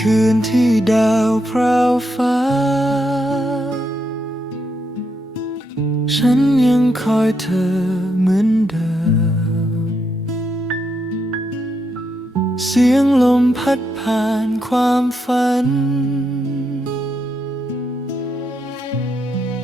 คืนที่ดาวพราวฟ้า ฉันยังคอยเธอเหมือนเดิม เสียงลมพัดผ่านความฝัน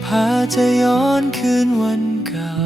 พาใจย้อนคืนวันเก่า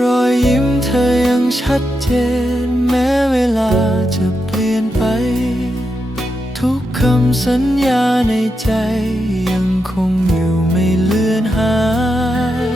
รอยยิ้มเธอยังชัดเจนแม้เวลาจะ ทุกคำสัญญาในใจยังคงอยู่ไม่เลือนหาย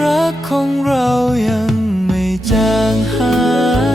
รักของเรายังไม่จางหา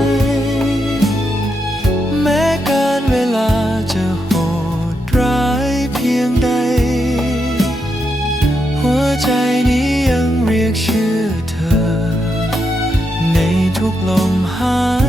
ย แม้การเวลาจะโหดร้ายเพียงใด หัวใจนี้ยังเรียกชื่อเธอ ในทุกลมหาย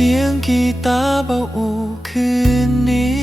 สียงกีตาร์เบาอูคืนนี้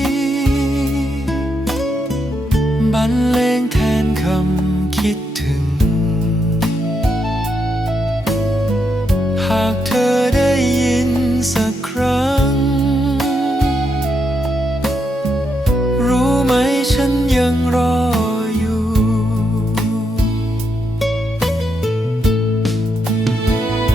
บรรเลงแทนคำคิด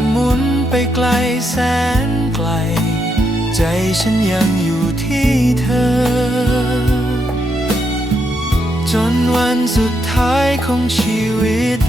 จะหมุนไปไกลแสนไกล ใจฉันยังอยู่ที่เธอ จนวันสุดท้ายของชีวิต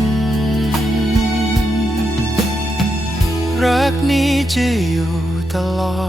รักนี้จะอยู่ตลอ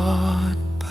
ดไป